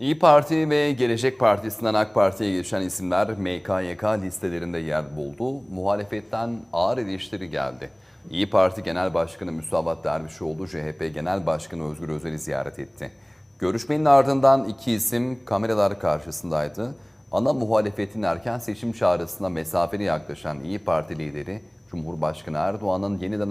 İyi Parti ve Gelecek Partisi'nden AK Parti'ye geçen isimler MKYK listelerinde yer buldu. Muhalefetten ağır eleştiri geldi. İyi Parti Genel Başkanı Müsavat Dervişoğlu, CHP Genel Başkanı Özgür Özel'i ziyaret etti. Görüşmenin ardından iki isim kameralar karşısındaydı. Ana muhalefetin erken seçim çağrısına mesafeli yaklaşan İyi Parti lideri, Cumhurbaşkanı Erdoğan'ın yeniden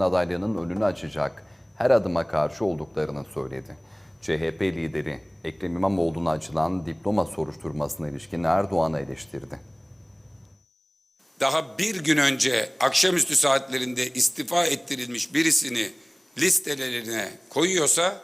adaylığının önünü açacak her adıma karşı olduklarını söyledi. CHP lideri Ekrem İmamoğlu'na açılan diploma soruşturmasına ilişkin Erdoğan'ı eleştirdi. daha bir gün önce akşamüstü saatlerinde istifa ettirilmiş birisini listelerine koyuyorsa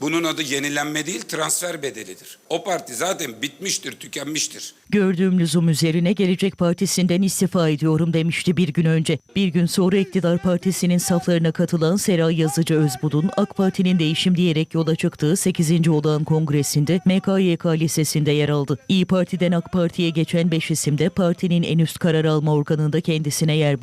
bunun adı yenilenme değil transfer bedelidir. O parti zaten bitmiştir, tükenmiştir. Gördüğüm lüzum üzerine Gelecek Partisi'nden istifa ediyorum demişti bir gün önce. Bir gün sonra iktidar partisinin saflarına katılan Seray Yazıcı Özbudun, AK Parti'nin değişim diyerek yola çıktığı 8. Olağan Kongresi'nde MKYK Lisesi'nde yer aldı. İyi Parti'den AK Parti'ye geçen 5 isim de partinin en üst karar alma organında kendisine yer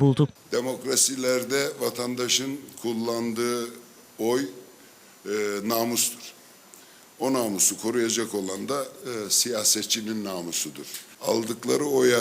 buldu. Demokrasilerde vatandaşın kullandığı oy e, namustur. O namusu koruyacak olan da e, siyasetçinin namusudur. Aldıkları oya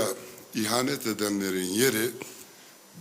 ihanet edenlerin yeri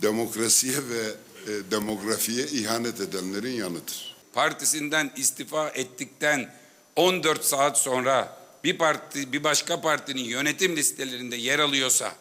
demokrasiye ve e, demografiye ihanet edenlerin yanıdır. Partisinden istifa ettikten 14 saat sonra bir parti bir başka partinin yönetim listelerinde yer alıyorsa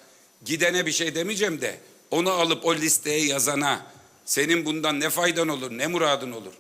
gidene bir şey demeyeceğim de onu alıp o listeye yazana senin bundan ne faydan olur ne muradın olur?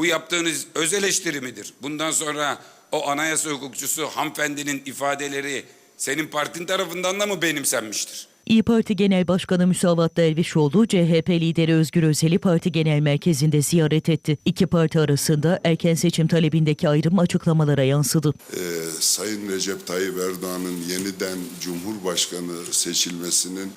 Bu yaptığınız öz eleştiri midir? Bundan sonra o anayasa hukukçusu hanımefendinin ifadeleri senin partin tarafından da mı benimsenmiştir? İyi Parti Genel Başkanı Müsavat Dervişoğlu, CHP lideri Özgür Özel'i parti genel merkezinde ziyaret etti. İki parti arasında erken seçim talebindeki ayrım açıklamalara yansıdı. e, Sayın Recep Tayyip Erdoğan'ın yeniden Cumhurbaşkanı seçilmesinin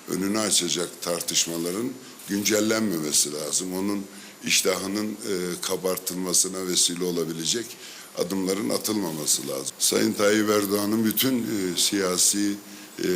önünü açacak tartışmaların güncellenmemesi lazım. Onun iştahının e, kabartılmasına vesile olabilecek adımların atılmaması lazım. Sayın Tayyip Erdoğan'ın bütün e, siyasi e,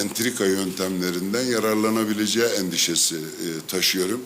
entrika yöntemlerinden yararlanabileceği endişesi e, taşıyorum.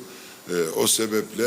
E, o sebeple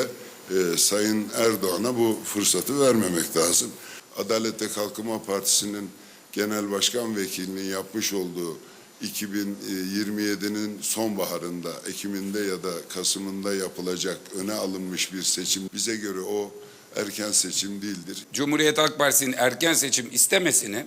e, Sayın Erdoğan'a bu fırsatı vermemek lazım. Adalet ve Kalkınma Partisi'nin genel başkan vekilinin yapmış olduğu 2027'nin sonbaharında, Ekim'inde ya da Kasım'ında yapılacak öne alınmış bir seçim bize göre o erken seçim değildir. Cumhuriyet Halk Partisi'nin erken seçim istemesini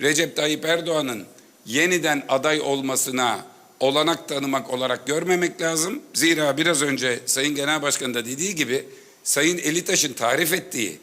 Recep Tayyip Erdoğan'ın yeniden aday olmasına olanak tanımak olarak görmemek lazım. Zira biraz önce Sayın Genel Başkan da dediği gibi Sayın Elitaş'ın tarif ettiği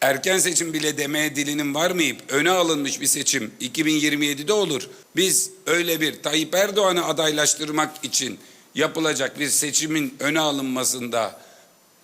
erken seçim bile demeye dilinin varmayıp öne alınmış bir seçim 2027'de olur. Biz öyle bir Tayyip Erdoğan'ı adaylaştırmak için yapılacak bir seçimin öne alınmasında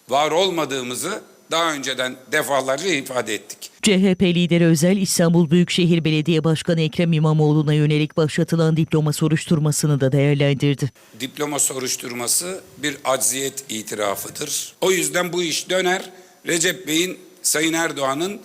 var olmadığımızı daha önceden defalarca ifade ettik. CHP lideri Özel, İstanbul Büyükşehir Belediye Başkanı Ekrem İmamoğlu'na yönelik başlatılan diploma soruşturmasını da değerlendirdi. Diploma soruşturması bir acziyet itirafıdır. O yüzden bu iş döner. Recep Bey'in Sayın Erdoğan'ın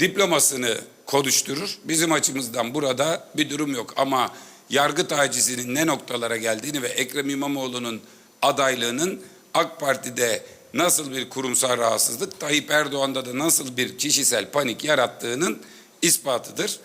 diplomasını konuşturur. Bizim açımızdan burada bir durum yok ama yargı tacizinin ne noktalara geldiğini ve Ekrem İmamoğlu'nun adaylığının AK Parti'de nasıl bir kurumsal rahatsızlık, Tayyip Erdoğan'da da nasıl bir kişisel panik yarattığının ispatıdır.